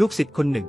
ลูกศิษย์คนหนึ่ง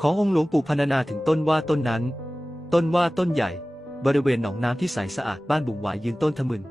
ขององค์หลวงปู่พรรณนาถึงต้นว่าต้นนั้น ต้นว่าต้นใหญ่ บริเวณหนองน้ำที่ใสสะอาดบ้านบุ่งหวายยืนต้นทะมึน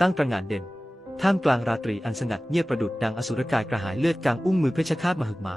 ตั้งตระหง่านเด่น ท่ามกลางราตรีอันสงัดเงียบประดุดดังอสุรกายกระหายเลือดกลางอุ้งมือเพชฌฆาตมหึมา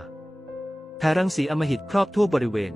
แผ่รังสีอมหิตครอบทั่วบริเวณ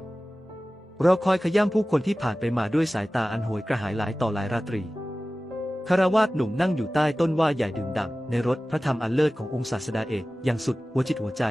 เราคอยขย้ำผู้คนที่ผ่านไปมาด้วยสายตาอันโหยกระหายหลายต่อหลายราตรีคารวาสหนุ่มนั่งอยู่ใต้ต้นว่าใหญ่ดื่มด่ำในรถพระธรรมอันเลิศขององค์ศาสดาเอกอย่างสุดหัวจิตหัวใจ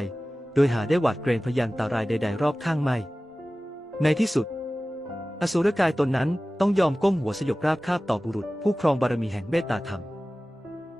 โดยหาได้หวาดเกรงพยันตรายใด ๆ รอบข้างไม่ ในที่สุด อสุรกายตนนั้นต้องยอมก้มหัวสยบราบคาบต่อบุรุษ ผู้ครองบารมีแห่งเมตตาธรรม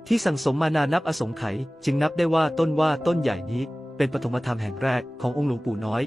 ที่สั่งสมมานานับอสงไขยจึงนับได้ว่าต้นว่าต้นใหญ่นี้เป็นปฐมธรรมแห่งแรกขององค์หลวงปู่น้อย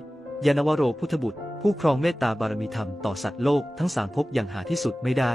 ยานวโรพุทธบุตร ผู้ครองเมตตาบารมีธรรมต่อสัตว์โลกทั้งสามภพอย่างหาที่สุดไม่ได้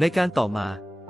ในการต่อมา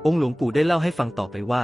องค์หลวงปู่ได้เล่าให้ฟังต่อไปว่า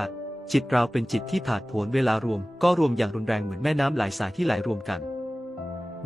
จิตเราเป็นจิตที่ผาดโผนเวลารวม ก็รวมอย่างรุนแรงเหมือนแม่น้ำหลายสายที่ไหลรวมกัน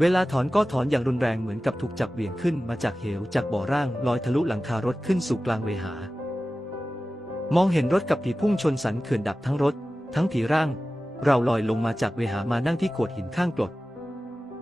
เวลาถอนก็ถอนอย่างรุนแรงเหมือนกับถูกจับเหวี่ยงขึ้นมาจากเหวจากบ่อร่างลอยทะลุหลังคารถขึ้นสู่กลางเวหา มองเห็นรถกับผีพุ่งชนสันเขื่อนดับทั้งรถ ทั้งผีร่าง เราลอยลงมาจากเวหามานั่งที่โขดหินข้างกรด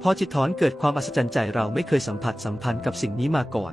พอจิตถอนเกิดความอัศจรรย์ใจเราไม่เคยสัมผัสสัมพันธ์กับสิ่งนี้มาก่อน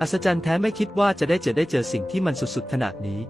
อัศจรรย์แท้ไม่คิดว่าจะได้เจอได้เจอสิ่งที่มันสุดๆขนาดนี้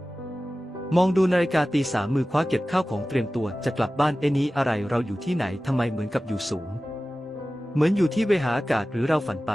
มองดูนาฬิกาตีสามมือคว้าเก็บข้าวของเตรียมตัวจะกลับบ้านเอ้นี้อะไรเราอยู่ที่ไหนทำไมเหมือนกับอยู่สูง เหมือนอยู่ที่เวหาอากาศหรือเราฝันไป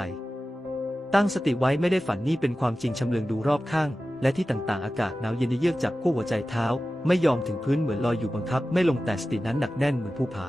ตั้งสติไว้ไม่ได้ฝันนี่เป็นความจริงชำเลืองดูรอบข้าง และที่ต่างๆอากาศหนาวเย็นเยือกจับขั้วหัวใจเท้า ไม่ยอมถึงพื้นเหมือนลอยอยู่บังคับ ไม่ลงแต่สตินั้นหนักแน่นเหมือนผู้ผา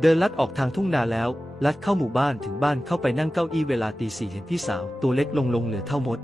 เดินลัดออกทางทุ่งนาแล้ว ลัดเข้าหมู่บ้านถึงบ้านเข้าไปนั่งเก้าอี้เวลาตีสี่เห็นพี่สาว ตัวเล็กลงลงเหลือเท่ามด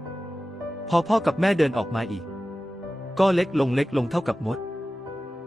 พอพ่อกับแม่เดินออกมาอีก ก็เล็กลงเล็กลงเท่ากับมด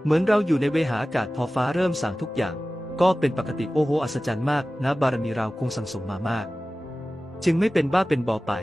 เหมือนเราอยู่ในเวหาอากาศพอฟ้าเริ่มสั่งทุกอย่าง ก็เป็นปกติโอ้โหอัศจรรย์มากนะบารมีเราคงสั่งสมมามาก จึงไม่เป็นบ้าเป็นบอไป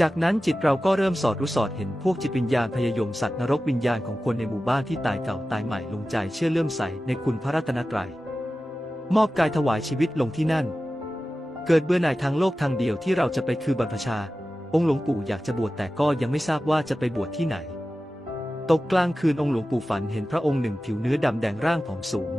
จากนั้นจิตเราก็เริ่มสอดรู้สอดเห็นพวกจิตวิญญาณพยายมสัตว์นรกวิญญาณของคนในหมู่บ้านที่ตายเก่าตายใหม่ลงใจเชื่อเลื่อมใสในคุณพระรัตนตรัยมอบกายถวายชีวิตลงที่นั่น เกิดเบื่อหน่ายทางโลกทางเดียวที่เราจะไปคือบรรพชา องค์หลวงปู่อยากจะบวชแต่ก็ยังไม่ทราบว่าจะไปบวชที่ไหน ตกกลางคืนองค์หลวงปู่ฝันเห็นพระองค์หนึ่งผิวเนื้อดำแดงร่างผอมสูง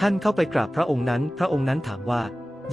ท่านเข้าไปกราบพระองค์นั้น พระองค์นั้นถามว่า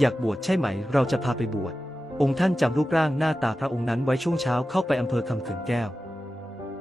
อยากบวชใช่ไหม เราจะพาไปบวช องค์ท่านจำรูปร่างหน้าตาพระองค์นั้นไว้ช่วงเช้าเข้าไปอำเภอคำขื่อนแก้ว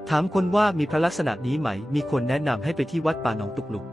ถามคนว่ามีพระลักษณะนี้ไหม มีคนแนะนำให้ไปที่วัดป่าหนองตุกลุก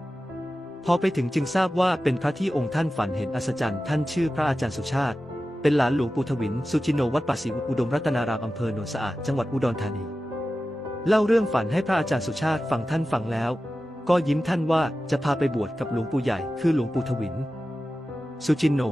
พอไปถึงจึงทราบว่าเป็นพระที่องค์ท่านฝันเห็นอัศจรรย์ ท่านชื่อพระอาจารย์สุชาติ เป็นหลานหลวงปู่ทวิน สุจินโนวัดป่าศรีอุดมรัตนารามอำเภอโนนสะอาดจังหวัดอุดรธานี เล่าเรื่องฝันให้พระอาจารย์สุชาติฟังท่านฟังแล้ว ก็ยิ้มท่านว่าจะพาไปบวชกับหลวงปู่ใหญ่คือหลวงปู่ทวิน สุจินโน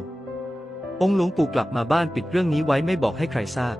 องค์หลวงปู่กลับมาบ้านปิดเรื่องนี้ไว้ไม่บอกให้ใครทราบ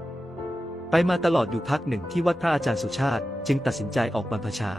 ไปมาตลอดอยู่พักหนึ่งที่วัดพระอาจารย์สุชาติ จึงตัดสินใจออกบรรพชา